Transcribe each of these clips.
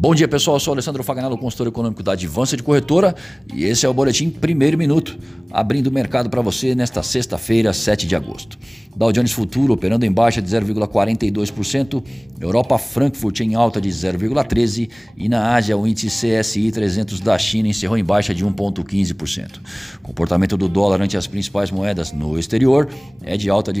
Bom dia, pessoal. Eu sou Alessandro Faganello, consultor econômico da Advança de Corretora, e esse é o boletim Primeiro Minuto, abrindo o mercado para você nesta sexta-feira, 7 de agosto. Dow Jones Futuro operando em baixa de 0,42%, Europa Frankfurt em alta de 0,13% e na Ásia o índice CSI 300 da China encerrou em baixa de 1,15%. O comportamento do dólar ante as principais moedas no exterior é de alta de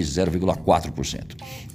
0,4%.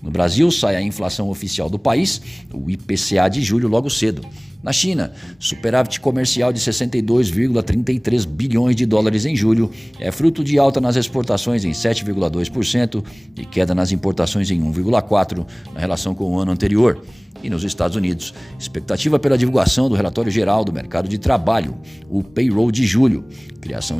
No Brasil, sai a inflação oficial do país, o IPCA de julho, logo cedo. Na China, superávit comercial de 62,33 bilhões de dólares em julho é fruto de alta nas exportações em 7,2% e queda nas importações em 1,4% na relação com o ano anterior. E nos Estados Unidos, expectativa pela divulgação do relatório geral do mercado de trabalho, o payroll de julho. Criação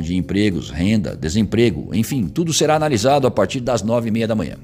de empregos, renda, desemprego, enfim, tudo será analisado a partir das nove e meia da manhã.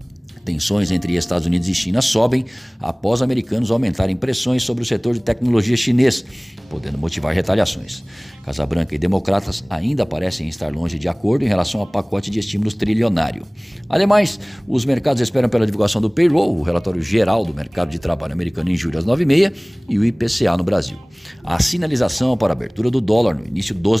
Tensões entre Estados Unidos e China sobem após americanos aumentarem pressões sobre o setor de tecnologia chinês, podendo motivar retaliações. Casa Branca e democratas ainda parecem estar longe de acordo em relação ao pacote de estímulos trilionário. Ademais, os mercados esperam pela divulgação do payroll, o relatório geral do mercado de trabalho americano em julho às 9h30 e o IPCA no Brasil. A sinalização para a abertura do dólar no início dos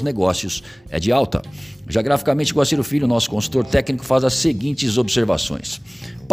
negócios é de alta. Já graficamente, Guaciro Filho, nosso consultor técnico, faz as seguintes observações.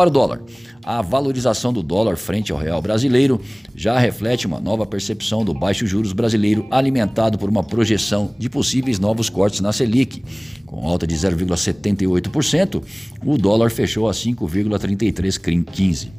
Para o dólar, a valorização do dólar frente ao real brasileiro já reflete uma nova percepção do baixo juros brasileiro, alimentado por uma projeção de possíveis novos cortes na Selic. Com alta de 0,78%, o dólar fechou a 5,3315.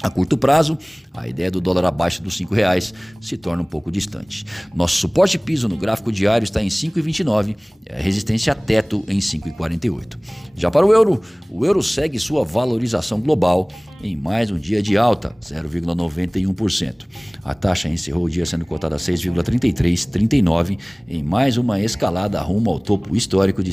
A curto prazo, a ideia do dólar abaixo dos R$ reais se torna um pouco distante. Nosso suporte piso no gráfico diário está em 5,29 e a resistência a teto em 5,48. Já para o euro, o euro segue sua valorização global em mais um dia de alta, 0,91%. A taxa encerrou o dia sendo cotada a 6,3339 em mais uma escalada rumo ao topo histórico de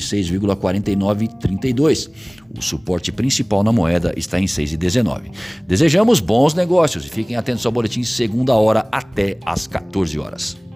6,4932. O suporte principal na moeda está em 6,19. Desejamos bons negócios e fiquem atentos ao boletim segunda hora até às 14 horas.